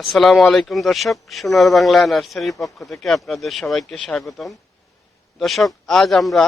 আসসালামু আলাইকুম দর্শক, সোনার বাংলা নার্সারির পক্ষ থেকে আপনাদের সবাইকে স্বাগতম। দর্শক, আজ আমরা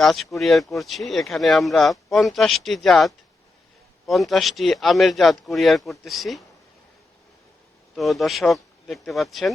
গাছ কুরিয়ার করছি। এখানে আমরা পঞ্চাশটি জাত, পঞ্চাশটি আমের জাত কুরিয়ার করতেছি। তো দর্শক, দেখতে পাচ্ছেন,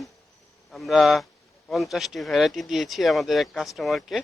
আমরা পঞ্চাশটি ভ্যারাইটি দিয়েছি আমাদের এক কাস্টমারকে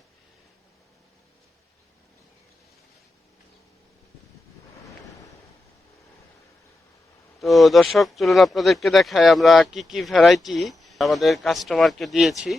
তো দর্শক, চলুন আপনাদেরকে দেখায় আমরা কি কি ভ্যারাইটি আমাদের কাস্টমারকে দিয়েছি।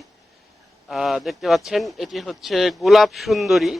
দেখতে পাচ্ছেন, এটি হচ্ছে গোলাপ সুন্দরী।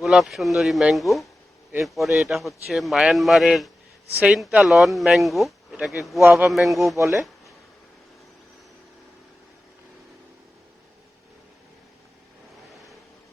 গোলাপ সুন্দরী ম্যাঙ্গো এরপরে এটা হচ্ছে মায়ানমারের সেইন্তালন ম্যাঙ্গো এটাকে গুয়াভা ম্যাঙ্গো বলে।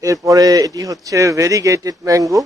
এরপরে এটি হচ্ছে ভেরিগেটেড ম্যাঙ্গো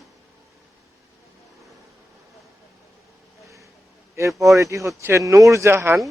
এরপর এটি হচ্ছে নূরজাহান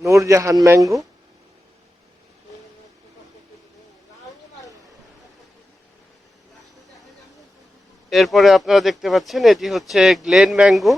নূরজাহান ম্যাঙ্গো। এরপরে আপনারা দেখতে পাচ্ছেন, এটি হচ্ছে গ্লেন ম্যাঙ্গো।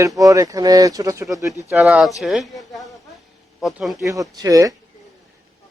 এরপর এখানে ছোট ছোট দুইটি চারা আছে। প্রথমটি হচ্ছে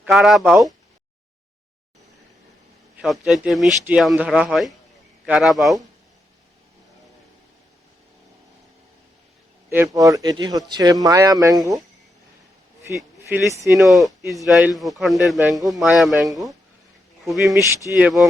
কারাবাউ সবচাইতে মিষ্টি আম ধরা হয় কারাবাউ এরপর এটি হচ্ছে মায়া ম্যাঙ্গো ফিলিস্তিনো ইসরায়েল ভূখণ্ডের ম্যাঙ্গো, মায়া ম্যাঙ্গো। খুবই মিষ্টি এবং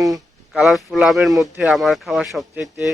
কালারফুল আমের মধ্যে আমার খাওয়া সবচাইতে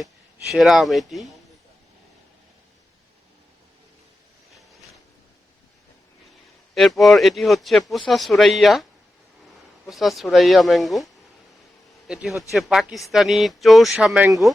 সেরা আম এটি। এরপর এটি হচ্ছে পুসা সুরাইয়া পুসা সুরাইয়া ম্যাঙ্গো। এটি হচ্ছে পাকিস্তানি চৌষা ম্যাঙ্গো।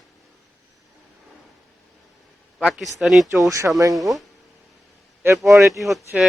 পাকিস্তানি চৌষা ম্যাঙ্গো। এরপর এটি হচ্ছে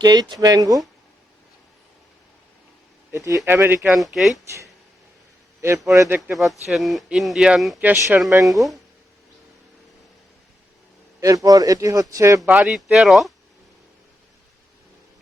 কেইট ম্যাঙ্গো। এটি আমেরিকান কেইট। এরপরে দেখতে পাচ্ছেন ইন্ডিয়ান ক্যাশার ম্যাঙ্গো। এরপর এটি হচ্ছে বাড়ি তেরো।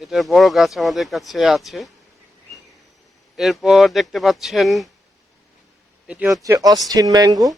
এটার বড় গাছ আমাদের কাছে আছে। এরপর দেখতে পাচ্ছেন, এটি হচ্ছে অস্থিন ম্যাঙ্গো।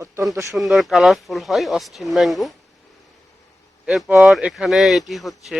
অত্যন্ত সুন্দর কালারফুল হয় অস্থিন ম্যাঙ্গো। এরপর এখানে এটি হচ্ছে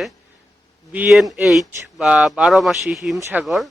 বিএনএইচ বা বারো মাসি হিমসাগর।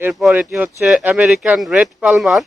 এরপর এটি হচ্ছে আমেরিকান রেড পালমার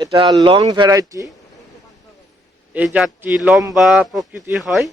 এটা লং ভ্যারাইটি এই জাতটি লম্বা প্রকৃতির হয়।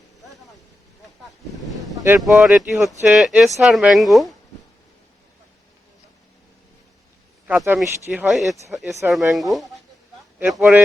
এরপর এটি হচ্ছে এসআর ম্যাঙ্গো। কাঁচা মিষ্টি হয় এসআর ম্যাঙ্গো। এরপরে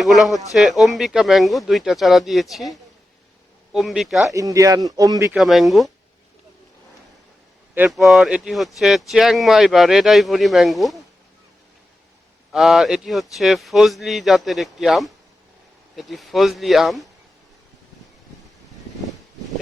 এগুলো হচ্ছে অম্বিকা ম্যাঙ্গো, দুইটা চারা দিয়েছি। Ambika, Indian Ambika mango. এরপর এটি হচ্ছে চিয়াংমাই বা রেড আইভরি ম্যাঙ্গো। আর এটি হচ্ছে ফজলি জাতের একটি আম। এটি ফজলি আম।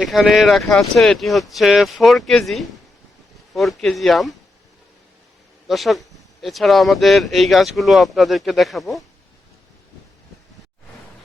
এখানে রাখা আছে, এটি হচ্ছে ফোর কেজি ফোর কেজি আম। দর্শক, এছাড়া আমাদের এই গাছগুলো আপনাদেরকে দেখাবো।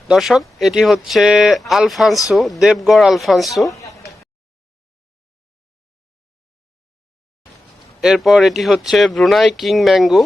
দর্শক, এটি হচ্ছে আলফানসো, দেবগড় আলফানসো। এরপর এটি হচ্ছে ব্রুনাই কিং ম্যাঙ্গো।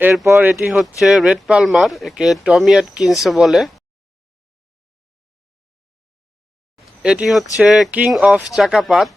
এরপর এটি হচ্ছে রেড পালমার, একে টমিয়াট কিনসো বলে। এটি হচ্ছে কিং অফ চাকাপাত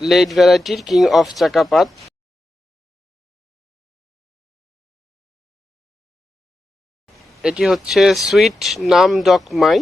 লেট ভ্যারাইটির কিং অফ চাকাপাত এটি হচ্ছে সুইট নাম ডক মাই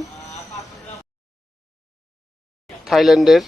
থাইল্যান্ডের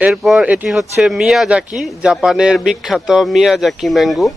এরপর এটি হচ্ছে মিয়াজাকি জাপানের বিখ্যাত মিয়াজাকি ম্যাঙ্গো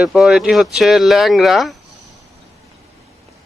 এরপর এটি হচ্ছে ল্যাংরা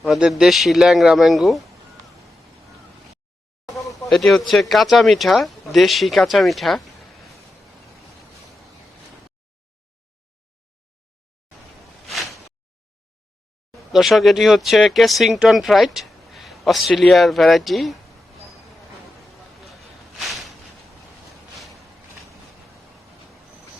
আমাদের দেশি ল্যাংরা ম্যাঙ্গো। এটি হচ্ছে কাঁচা মিঠা, দেশি কাঁচা মিঠা। দর্শক, এটি হচ্ছে কেসিংটন ফ্রাইট অস্ট্রেলিয়ার ভ্যারাইটি।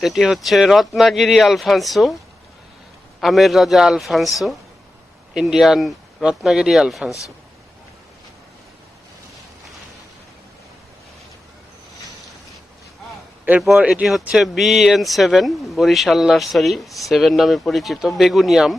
এটি হচ্ছে রত্নাগিরি আলফানসো। আমের রাজা আলফানসো, ইন্ডিয়ান রত্নাগিরি আলফানসো। এরপর এটি হচ্ছে BN seven Barishal nursery seven নামে পরিচিত বেগুনিয়াম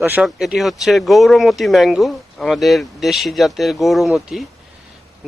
দর্শক, এটি হচ্ছে গৌরমতি ম্যাঙ্গো, আমাদের দেশি জাতের গৌরমতি,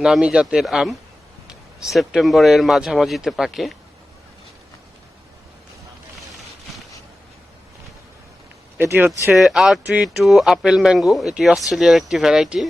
নামি জাতের আম। সেপ্টেম্বরের মাঝামাঝিতে পাকে। এটি হচ্ছে R two two apple mango, এটি অস্ট্রেলিয়ার একটি ভ্যারাইটি।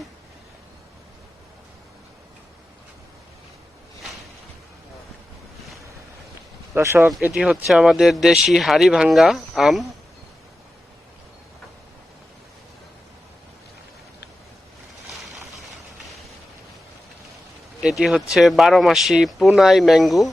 দর্শক, এটি হচ্ছে আমাদের দেশি হাড়ি ভাঙ্গা আম। এটি হচ্ছে বারো মাসি পুনাই ম্যাঙ্গো,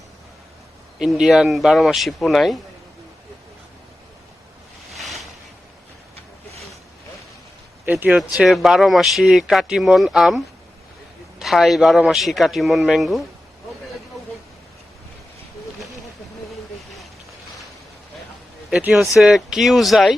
ইন্ডিয়ান বারো মাসি পুনাই। এটি হচ্ছে বারো মাসি কাটিমন আম, থাই বারো মাসি কাটিমন ম্যাঙ্গো। এটি হচ্ছে কিউজাই,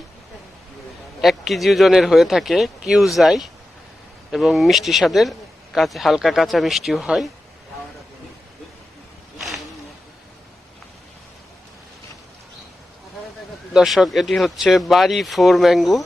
এক কেজি ওজনের হয়ে থাকে কিউজাই এবং মিষ্টি স্বাদের কাঁচা, হালকা কাঁচা মিষ্টিও হয়। দর্শক, এটি হচ্ছে বাড়ি ফোর ম্যাঙ্গো।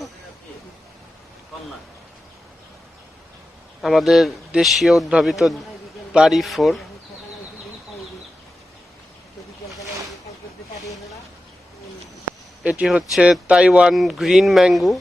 আমাদের দেশীয় উদ্ভাবিত বাড়ি ফোর। এটি হচ্ছে তাইওয়ান গ্রিন ম্যাঙ্গো।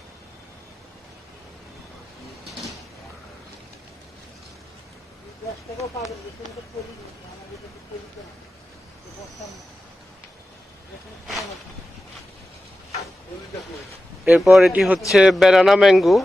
এরপর এটি হচ্ছে banana mango,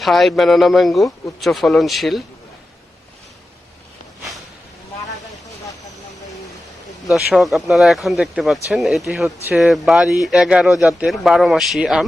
Thai banana mango, উচ্চ ফলনশীল। দর্শক, আপনারা এখন দেখতে পাচ্ছেন, এটি হচ্ছে বাড়ি এগারো জাতের বারো মাসি আম।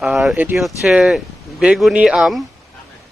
আর এটি হচ্ছে বেগুনি আম,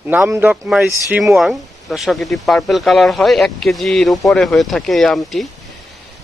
নাম ডকমাই শ্রীমুয়াং। দর্শক, এটি পার্পেল কালার হয়, এক কেজির উপরে হয়ে থাকে এই আমটি।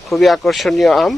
খুবই আকর্ষণীয় আম।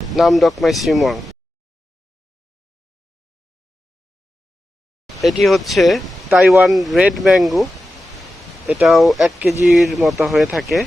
নাম ডকমাই শ্রীমুয়াং। এটি হচ্ছে তাইওয়ান রেড ম্যাঙ্গো। এটাও এক কেজির মতো হয়ে থাকে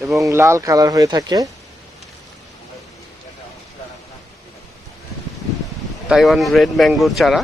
এবং লাল কালার হয়ে থাকে। তাইওয়ান রেড ম্যাঙ্গোর চারা।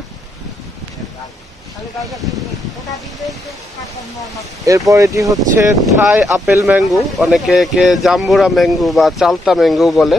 এরপর এটি হচ্ছে থাই আপেল ম্যাঙ্গো, অনেকে একে জাম্বুরা ম্যাঙ্গো বা চালতা ম্যাঙ্গো বলে।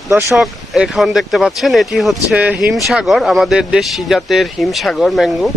দর্শক, এখন দেখতে পাচ্ছেন এটি হচ্ছে হিমসাগর, আমাদের দেশি জাতের হিমসাগর ম্যাঙ্গো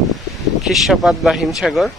খিস্যাপাত বা হিমসাগর।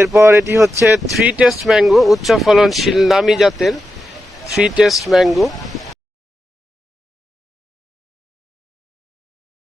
এরপর এটি হচ্ছে থ্রি টেস্ট ম্যাঙ্গো উচ্চ ফলনশীল নামি জাতের থ্রি টেস্ট ম্যাঙ্গো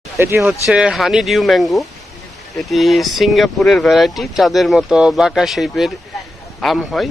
এটি হচ্ছে হানি ডিউ ম্যাঙ্গো এটি সিঙ্গাপুরের ভ্যারাইটি চাঁদের মতো বাঁকা শেপের আম হয়।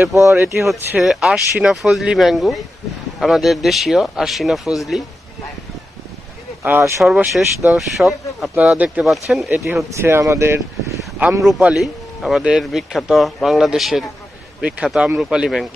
এরপর এটি হচ্ছে আরশিনা ফজলি ম্যাঙ্গো আমাদের দেশীয় আরশিনা ফজলি। আর সর্বশেষ দর্শক, আপনারা দেখতে পাচ্ছেন, এটি হচ্ছে আমাদের আমরুপালি, আমাদের বিখ্যাত বাংলাদেশের বিখ্যাত আমরুপালি ব্যাংক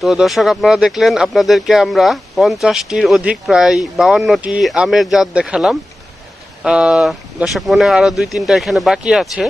তো দর্শক, আপনারা দেখলেন, আপনাদেরকে আমরা পঞ্চাশটির অধিক, প্রায় বাউান্নটি আমের জাত দেখালাম। দর্শক, মনে হয় আরও দুই তিনটা এখানে বাকি আছে।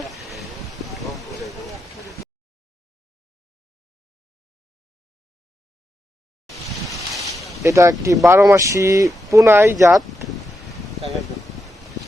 এটা একটি বারো মাসি পুনাই জাত।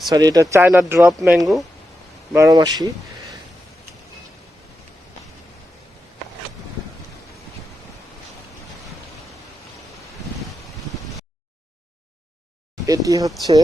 সরি এটা চায়না ড্রপ ম্যাঙ্গো বারো মাসি। এটি হচ্ছে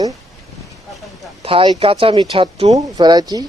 থাই কাঁচা মিঠা টু ভ্যারাইটি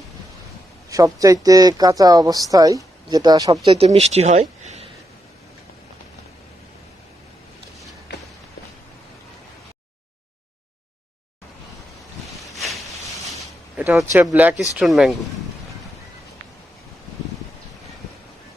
সবচাইতে কাঁচা অবস্থায়, যেটা সবচাইতে মিষ্টি হয়। এটা হচ্ছে ব্ল্যাক স্টোন ম্যাঙ্গো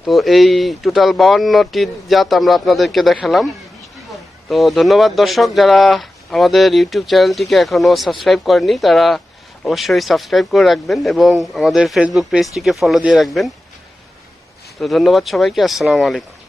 তো এই টোটাল বাউান্নটি জাত আমরা আপনাদেরকে দেখালাম। তো ধন্যবাদ দর্শক, যারা আমাদের ইউটিউব চ্যানেলটিকে এখনও সাবস্ক্রাইব করেনি তারা অবশ্যই সাবস্ক্রাইব করে রাখবেন এবং আমাদের ফেসবুক পেজটিকে ফলো দিয়ে রাখবেন। তো ধন্যবাদ সবাইকে, আসসালামু আলাইকুম।